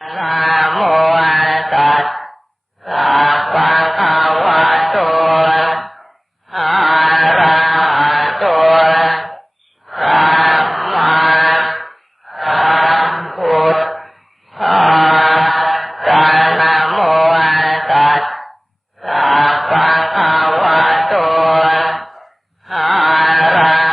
นะโ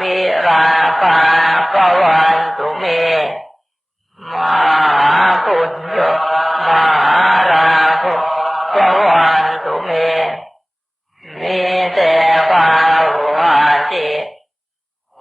ภิราภาปวันตุเมม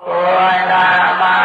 พุทธมา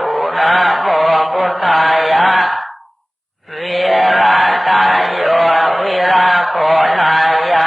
อุนะโมพุทธายะวิราตายโยวิราโคลายะ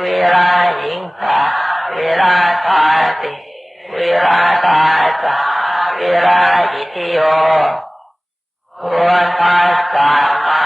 วิราหิงสาวิราตาติวิราตาสาวิราอิติโยพุทธัสสะมา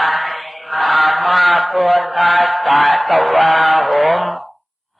นามาพุทธัสสะตวาหุม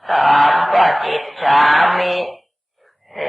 สามปจิตฉามิเร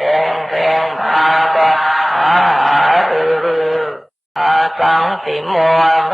งเรงภาบาหารือรืออาสังสิโม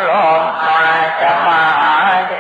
โลมาจะมาเท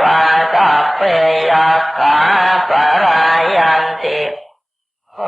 วาตัเพยกาปรายันติโอ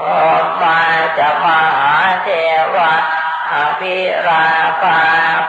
มาจะมาเทวะอภิราภา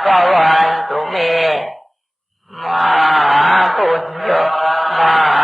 ปวันตุเม มาปุญโยมา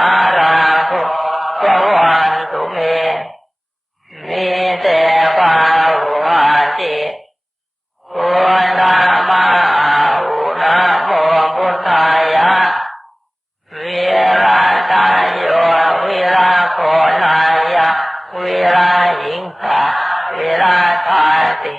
ราทาติ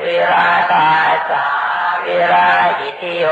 วิราตาสาวิราอิติโย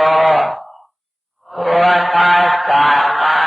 พุทธัสสะมา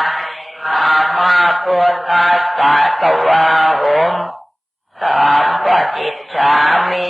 นามาพุทธัสสะตวาหุมสามปจิตฉามิ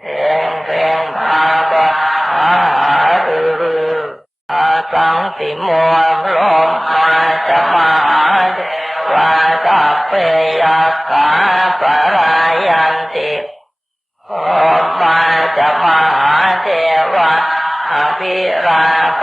เรงเรงภาบาหารือรืออาสังสิโมโล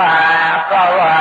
ราภาปวัน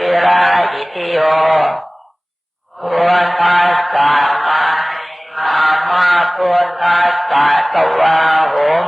วิราอิติโยพุทธัสสะมานามาพุทธัสสะตวาหุม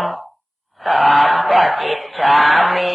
สามปจิตฉามิ